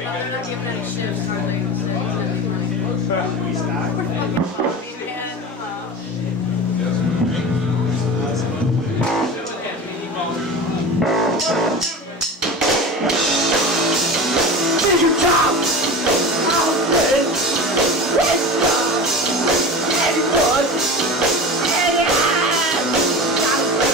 Okay, good. not